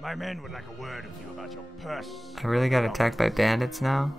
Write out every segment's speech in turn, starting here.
My men would like a word with you about your purse. I really got attacked by bandits now?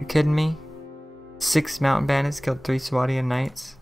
You kidding me? Six mountain bandits killed three Swadian knights?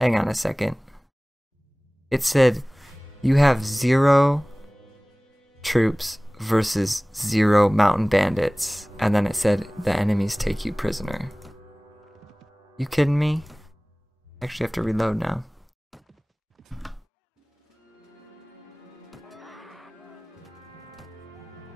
Hang on a second. It said you have zero troops versus zero mountain bandits. And then it said the enemies take you prisoner. You kidding me? I actually have to reload now.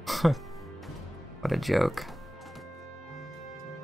what a joke.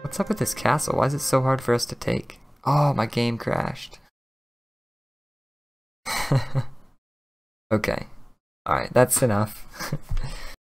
What's up with this castle? Why is it so hard for us to take? Oh, my game crashed. okay. Alright, that's enough.